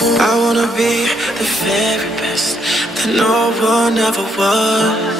I wanna be the very best that no one ever was.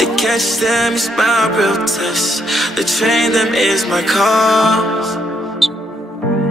To catch them is my real test. To train them is my cause.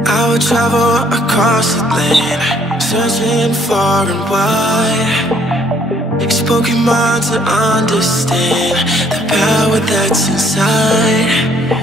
I would travel across the land, searching far and wide. It's Pokemon to understand the power that's inside.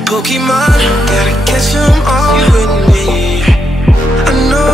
Pokemon, gotta catch them all with me.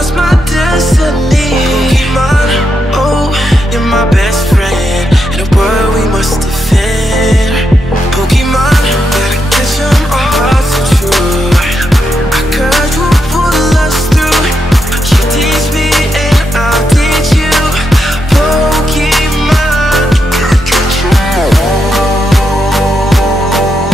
It's my destiny.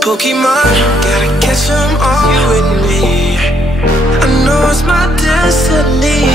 Pokemon, gotta catch 'em all. It's my destiny.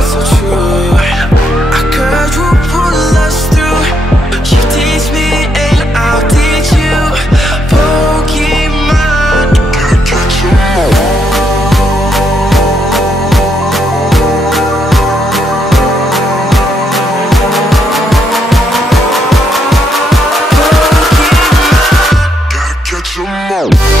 Come on.